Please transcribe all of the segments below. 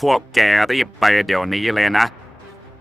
พวกแกรีบไปเดี๋ยวนี้เลยนะ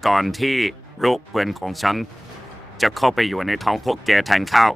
ก่อนที่ลูกเพื่อนของฉัน จะเข้าไปอยู่ในท้องพวกแกแทนข้าว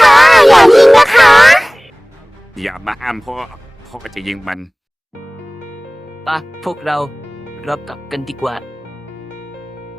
ค่ะอย่ายิงนะคะ อย่ามาอ้ามพ่อพ่อจะยิงมันปะพวกเราเรากลับกันดีกว่า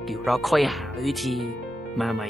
เดี๋ยวเราค่อยหาวิธีมาใหม่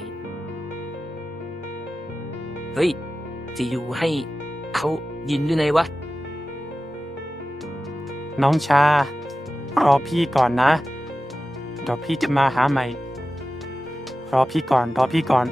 เฮ้ย จะอยู่ให้เขายินหรือไงวะ น้องชา รอพี่ก่อนนะเดี๋ยวพี่จะมาหาใหม่ รอพี่ก่อน รอพี่ก่อน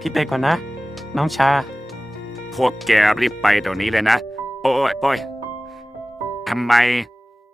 พี่ไปก่อนนะ น้องชา พวกแกรีบไปเดี๋ยวนี้เลยนะ โอ้ยโอ้ยทำไม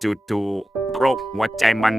จู่ๆโรคหัวใจมัน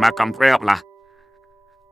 มากำเริบล่ะ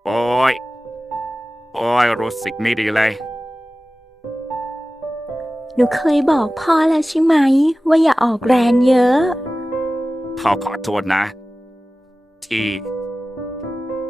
โอ้ย โอ้ยรู้สึกไม่ดีเลย หนูเคยบอกพ่อแล้วใช่ไหม ว่าอย่าออกแรงเยอะ พ่อขอโทษนะ ที่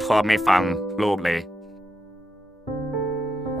พ่อไม่ฟังลูกเลย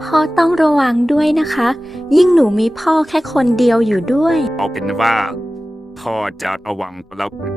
พ่อต้องระวังด้วยนะคะ ยิ่งหนูมีพ่อแค่คนเดียวอยู่ด้วย เอาเป็นว่า พ่อจะระวังก็แล้วกัน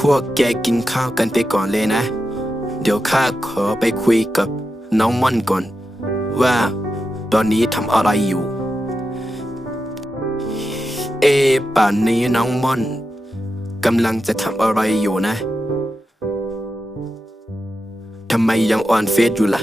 พวกแกกินข้าวกันไปก่อนเลยนะ เดี๋ยวข้าขอไปคุยกับน้องม่อนก่อน ว่าตอนนี้ทำอะไรอยู่ เอะป่านนี้น้องม่อนกำลังจะทำอะไรอยู่นะ ทำไมยังออนเฟซอยู่ล่ะ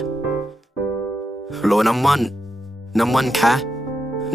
โลน้องม่อน น้องม่อนคะ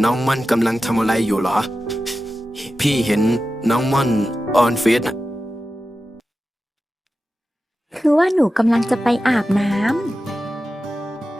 น้องม่อนกำลังทำอะไรอยู่หรอ พี่เห็นน้องม่อนออนเฟซนะคือว่าหนูกำลังจะไปอาบน้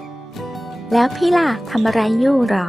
ำแล้วพี่ล่ะทำอะไรอยู่หรอ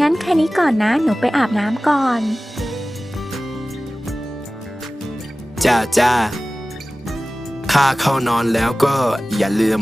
งั้นแค่นี้ก่อนนะ หนูไปอาบน้ำก่อน จ้าจ้าข้าเข้านอนแล้วก็อย่าลืม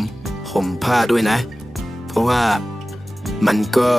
ห่มผ้าด้วยนะ เพราะว่ามันก็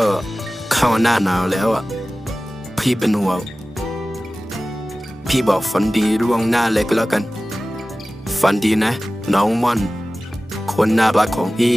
เข้าหน้าหนาวแล้วอะ พี่เป็นห่วงพี่บอกฝันดีร่วงหน้าเลยก็แล้วกัน ฝันดีนะ น้องม่อน คนน่ารักของพี่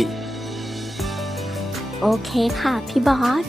โอเคค่ะ พี่บอส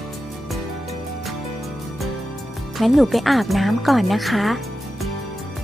งั้นหนูไปอาบน้ำก่อนนะคะ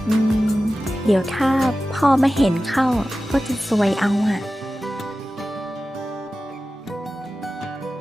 อืม เดี๋ยวถ้าพ่อมาเห็นเข้าก็จะซวยเอาอะ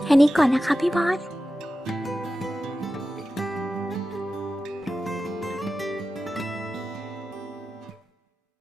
แค่นี้ก่อนนะคะพี่บอส